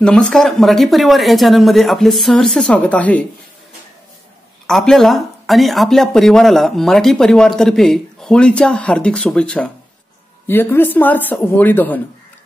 नमस्कार मराठी परिवार या चॅनलमध्ये आपले सहर्ष स्वागत आहे. आपल्याला आणि आपल्या परिवाराला मराठी परिवारतर्फे होळीच्या हार्दिक शुभेच्छा. एकवीस मार्च होळी दहन.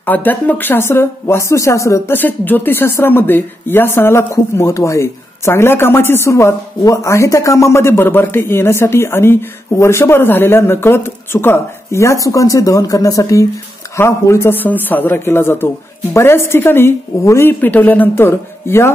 आध्यात्मक शास्त्र वास्तुशास्त्र तसेच ज्योतिषशास्त्रामध्ये या सणाला खूप महत्त्व आहे. चांगल्या कामाची सुरुवात व आहे त्या कामामध्ये भरभराटे येण्यासाठी आणि वर्षभर झालेल्या नकळत चुका या चुकांचे दहन करण्यासाठी हा होळीचा सण साजरा केला जातो. बऱ्याच ठिकाणी होळी पेटवल्यानंतर या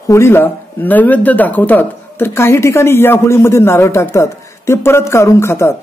होळीला नैवेद्य दाखवतात. तर काही ठिकाणी या होळीमध्ये नारळ टाकतात. ते परत काढून खातात.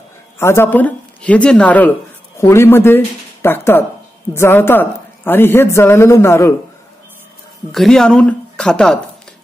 आज आपण हे जे नारळ होळीमध्ये टाकतात जाळतात आणि हे जळलेलं नारळ घरी आणून खातात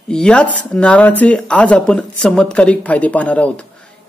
याच नारळाचे आज आपण चमत्कारिक फायदे पाहणार आहोत.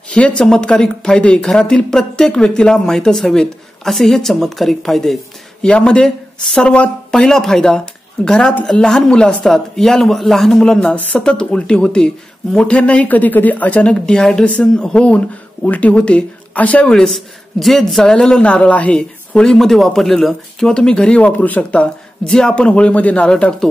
हे चमत्कारिक फायदे घरातील प्रत्येक व्यक्तीला माहीतच हवेत. असे हे चमत्कारिक फायदे आहेत. यामध्ये सर्वात पहिला फायदा घरात लहान मुलं असतात. या लहान मुलांना सतत उलटी होते. मोठ्यांनाही कधी कधी अचानक डिहायड्रेशन होऊन उलटी होते. अशा वेळेस जे जळलेलं नारळ आहे होळीमध्ये वापरलेलं किंवा तुम्ही घरी वापरू शकता जे आपण होळीमध्ये नारळ टाकतो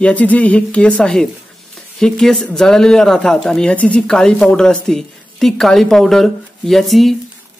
याची जी हे केस आहेत हे केस जळालेल्या राहतात आणि ह्याची जी काळी पावडर असते ती काळी पावडर याची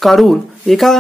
काढून एका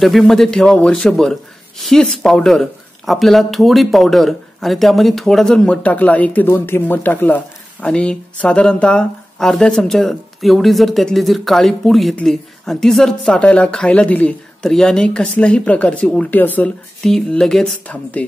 डबीमध्ये ठेवा वर्षभर. हीच पावडर आपल्याला थोडी पावडर आणि त्यामध्ये थोडा जर मध टाकला एक ते दोन थेंब मध टाकला आणि साधारणतः अर्ध्या चमच्या एवढी जर त्यातली जर काळी पूड घेतली आणि ती जर चाटायला खायला दिली तर याने कसल्याही प्रकारची उलटी असेल ती लगेच थांबते.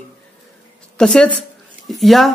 तसेच या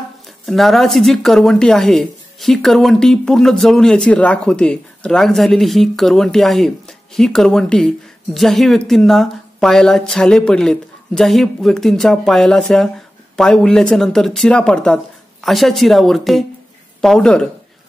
नारळाची जी करवंटी आहे ही करवंटी पूर्ण जळून याची राख होते. राख झालेली ही करवंटी आहे. ही करवंटी ज्याही व्यक्तींना पायाला छाले पडलेत ज्याही व्यक्तींच्या पायाला पाय उरल्याच्या नंतर चिरा पडतात अशा चिरावरती पावडर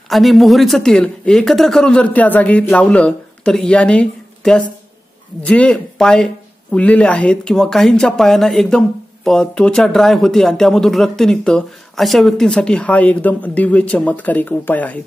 आणि मोहरीचं तेल एकत्र करून जर त्या जागी लावलं तर याने त्या जे पाय उरलेले आहेत किंवा काहींच्या पायांना एकदम त्वचा ड्राय होते आणि त्यामधून रक्त निघतं अशा व्यक्तींसाठी हा एकदम दिव्य चमत्कारिक उपाय आहे.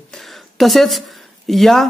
तसेच या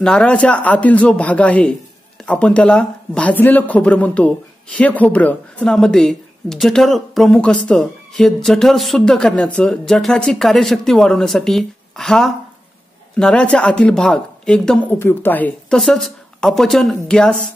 नारळाच्या आतील जो भाग आहे आपण त्याला भाजलेलं खोबरं म्हणतो. हे खोबरं मध्ये जठर प्रमुख असतं. हे जठर शुद्ध करण्याचं जठराची कार्यशक्ती वाढवण्यासाठी हा नारळाच्या आतील भाग एकदम उपयुक्त आहे. तसंच अपचन गॅस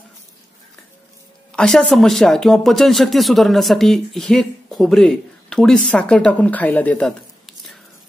अशा समस्या किंवा पचनशक्ती सुधारण्यासाठी हे खोबरे थोडी साखर टाकून खायला देतात.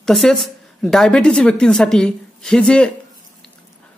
तसेच डायबेटीज व्यक्तींसाठी हे जे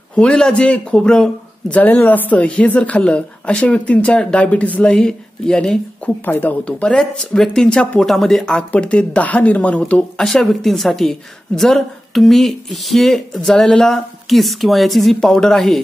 होळीला जे खोबरं जळलेलं असतं हे जर खाल्लं अशा व्यक्तींच्या डायबिटीजलाही याने खूप फायदा होतो. बऱ्याच व्यक्तींच्या पोटामध्ये आग पडते दहा निर्माण होतो अशा व्यक्तींसाठी जर तुम्ही हे जळलेला किस किंवा याची जी पावडर आहे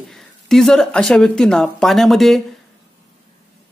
ती जर अशा व्यक्तींना पाण्यामध्ये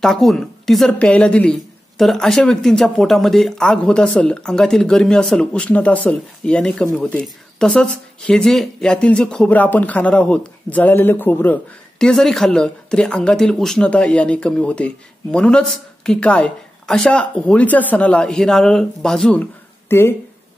टाकून ती जर प्यायला दिली तर अशा व्यक्तींच्या पोटामध्ये आग होत असेल अंगातील गरमी असेल उष्णता असेल याने कमी होते. तसंच हे जे यातील जे खोबरं आपण खाणार आहोत जळालेलं खोबरं ते जरी खाल्लं तरी अंगातील उष्णता याने कमी होते. म्हणूनच की काय अशा होळीच्या सणाला हे नारळ भाजून ते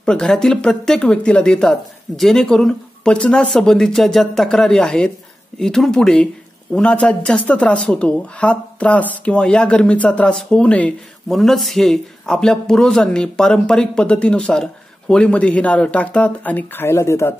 घरातील प्रत्येक व्यक्तीला देतात जेणेकरून पचनासंबंधीच्या ज्या तक्रारी आहेत इथून पुढे उन्हाचा जास्त त्रास होतो हा त्रास किंवा या गरमीचा त्रास होऊ नये. म्हणूनच हे आपल्या पूर्वजांनी पारंपरिक पद्धतीनुसार होळीमध्ये हे नारळ टाकतात आणि खायला देतात.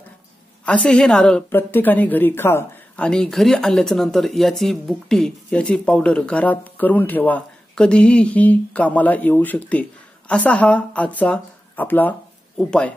असे हे नारळ प्रत्येकाने घरी खा. आणि घरी आणल्याच्या नंतर याची बुकटी याची पावडर घरात करून ठेवा. कधीही ही कामाला येऊ शकते. असा हा आजचा आपला उपाय.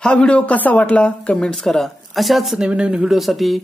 हा व्हिडिओ कसा वाटला कमेंट्स करा. अशाच नवीन नवीन व्हिडिओसाठी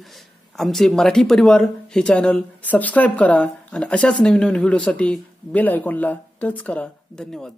आमचे मराठी परिवार हे चॅनल सबस्क्राईब करा आणि अशाच नवीन नवीन व्हिडिओसाठी बेल आयकॉनला टच करा. धन्यवाद.